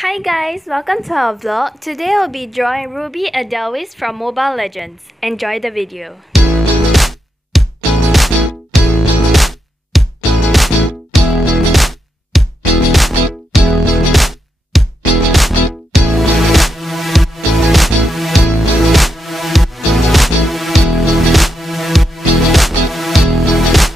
Hi guys, welcome to our vlog. Today I'll be drawing Ruby Edelweiss from Mobile Legends. Enjoy the video.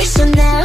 missionary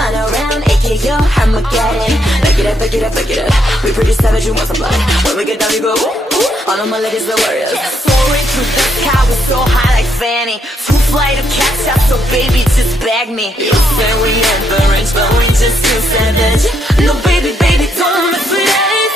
final round, aka Armageddon. Back it up, back it up, back it up. We pretty savage, we want some blood. When we get down, we go ooh, ooh. All of my ladies, are warriors. Soaring through the sky, we so high like Fanny. Too fly to catch up, so baby, just bag me. You say we ain't the range, but we just too savage. No, baby, baby, don't mess with us.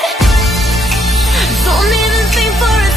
Don't even think for a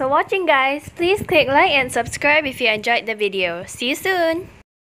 for watching guys. Please click like and subscribe if you enjoyed the video. See you soon.